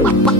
What?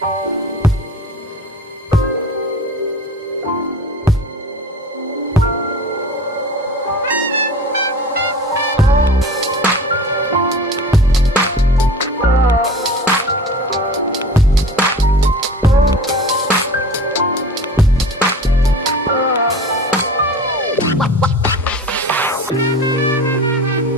Música